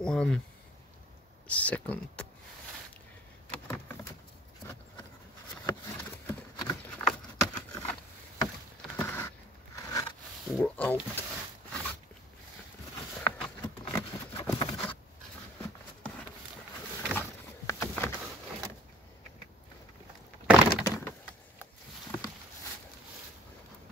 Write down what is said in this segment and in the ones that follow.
one second.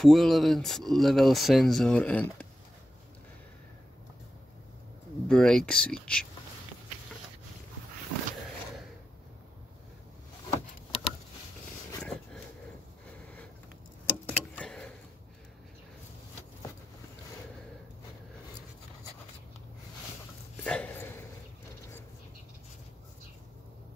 Fuel level, level sensor and brake switch.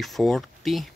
2040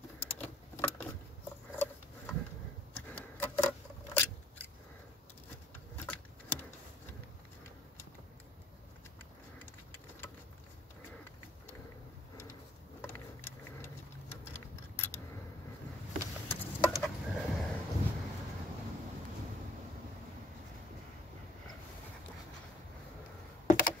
this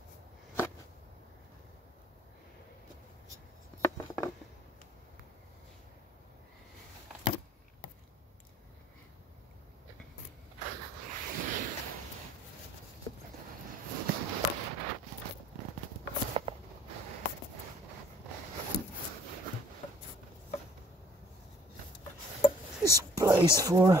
place for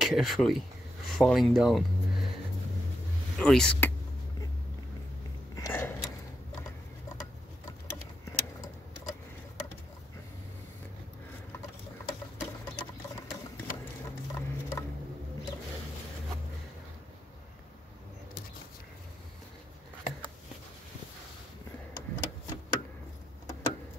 carefully falling down. Risk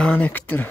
Velká nektr.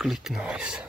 Click noise.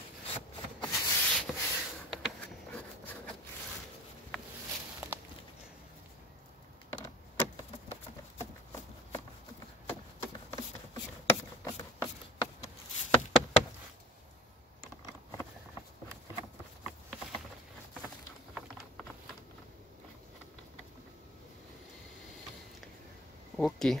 Okay.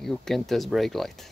You can test brake light.